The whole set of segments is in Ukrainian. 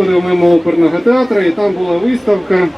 Мимо оперного театру, і там була виставка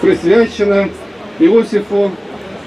присвячена Іосифу.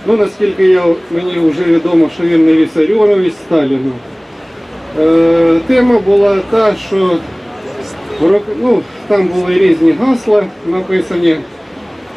Ну, наскільки я, мені вже відомо, що він не Вісаріонович Сталіну. Е, тема була та, що ну, там були різні гасла написані,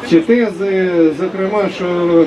чи тези, зокрема, що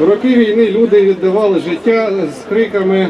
роки війни люди віддавали життя з криками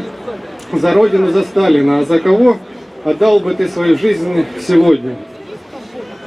за родину, за Сталіна, а за кого отдал би ти свою жизнь сьогодні.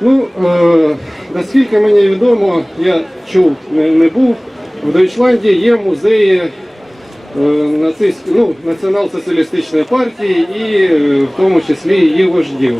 Ну, е, наскільки мені відомо, я чув, не, не був. В Дойчланді є музеї е, нацист, ну, націонал-соціалістичної партії і е, в тому числі її вождів.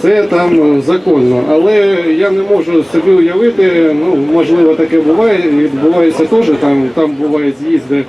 Це там е, законно. Але я не можу собі уявити, ну, можливо, таке буває, відбувається теж, там, там бувають з'їзди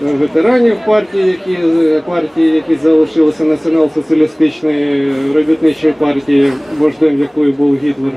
ветеранів партії, які, е, партії, які залишилися націонал-соціалістичної робітничої партії, вождем якої був Гітлер.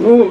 Ну,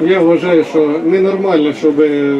е, я вважаю, що ненормально, щоб е,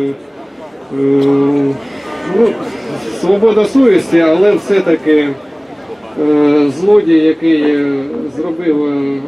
ну, свобода совісті, але все-таки е, злодій, який е, зробив, е,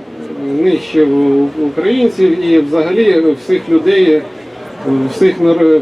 нищив українців і взагалі всіх людей, е, всіх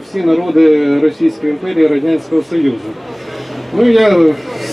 всі народи Російської імперії Радянського Союзу. Ну я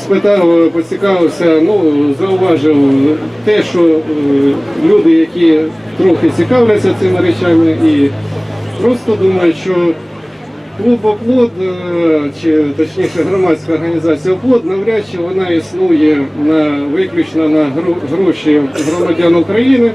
спитав, поцікавився, ну зауважив те, що е, люди, які трохи цікавляться цими речами, і просто думають, що клуб «Оплот», е, чи точніше громадська організація «Оплот» навряд чи вона існує на виключно на гроші громадян України.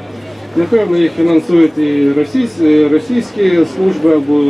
Напевно, їх фінансують і російські, російські служби або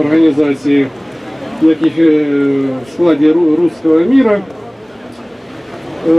організації яких е, в складі ру- руського міра. Е,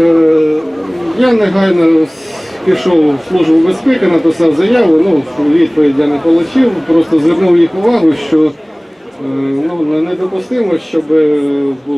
е, Я негайно пішов в службу безпеки, написав заяву, ну, відповідь я не отримав, просто звернув їх увагу, що е, ну, недопустимо, щоб е,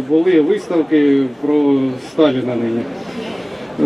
були виставки про Сталіна нині.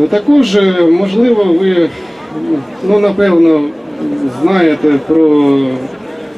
Е, Також, е, можливо, ви ну, напевно знаєте про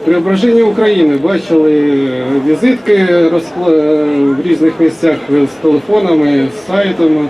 преображення України, бачили е, візитки е, в різних місцях з телефонами, з сайтами.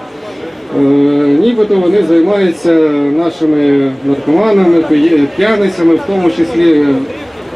Е, Нібито вони займаються нашими наркоманами, п'яницями, в тому числі е,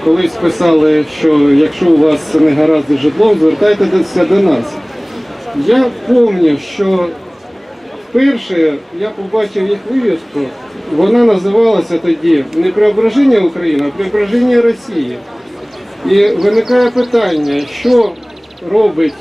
колись писали, що якщо у вас не гаразд з житлом, звертайтеся до нас. Я пам'ятаю, що Перше, я побачив їх вивіску, вона називалася тоді не преображення України, а преображення Росії. І виникає питання, що робить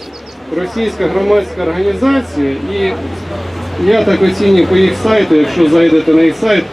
російська громадська організація, і я так оцінюю по їх сайту, якщо зайдете на їх сайт,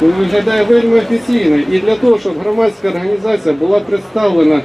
виглядає вельми офіційно. І для того, щоб громадська організація була представлена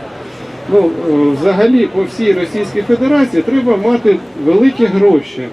ну, е, взагалі по всій Російській Федерації, треба мати великі гроші.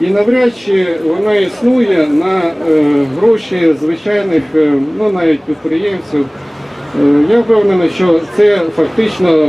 І навряд чи вона існує на е, гроші звичайних, е, ну навіть підприємців. Я впевнений, що це фактично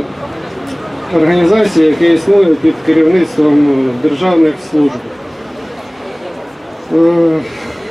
організація, яка існує під керівництвом державних служб.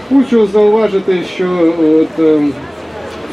Хочу зауважити, що от, е,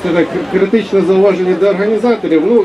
це так критичне зауваження до організаторів. Ну,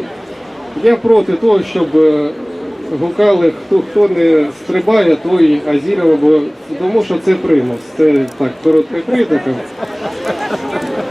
я проти того, щоб е, гукали, хто хто не стрибає, той Азірова, бо тому що це примус. Це так, коротка критика.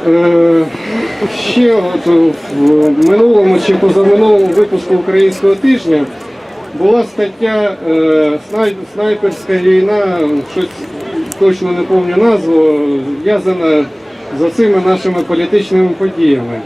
Е, ще от в минулому чи позаминулому випуску українського тижня була стаття е, Снайперська війна, щось точно не пам'ятаю назву, зв'язана за цими нашими політичними подіями.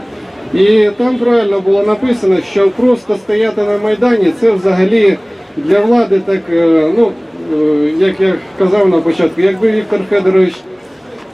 І там правильно було написано, що просто стояти на Майдані це взагалі для влади так, е, ну, е, як я казав на початку, якби Віктор Федорович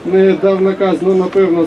не дав наказ, ну напевно,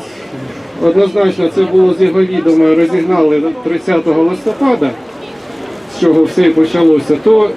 однозначно це було з його відома, розігнали 30 листопада, з чого все і почалося, то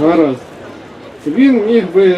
гаразд. Він міг би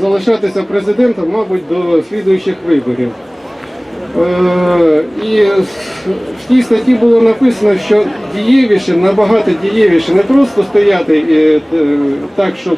залишатися президентом, мабуть, до слідуючих виборів. Е, І в тій статті було написано, що дієвіше, набагато дієвіше, не просто стояти е, т- так, щоб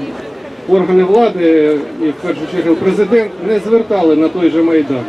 органи влади і в першу чергу президент не звертали на той же Майдан.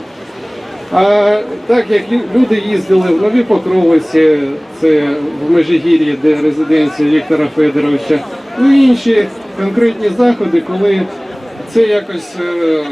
А так як люди їздили в Нові Покровиці, це в Межигір'ї, де резиденція Віктора Федоровича, ну і інші конкретні заходи, коли це якось е,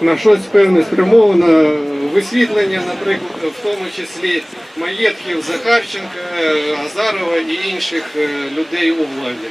на щось певне спрямовано, висвітлення, наприклад, в тому числі маєтків Захарченка, е, Азарова і інших е, людей у владі.